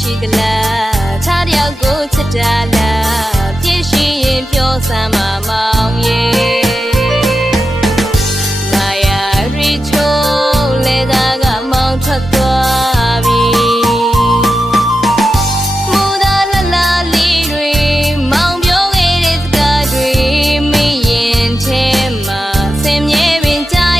ရှိသလားခြားတယောက်ကိုချစ်တာလားပြည့်ရှိရင်ပြောစမ်းမ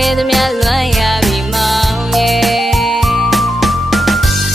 ချစ်ခဲ့သမျှလွမ်းရပြီမောင်ရဲ့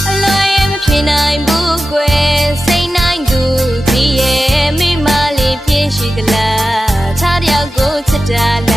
အလွယ်မဖြစ်နိုင်ဘူးကွယ်စိတ်နိုင်သူဒီရဲ့မိမလေးပြည့်ရှိသလားခြားတယောက်ကိုချစ်တာ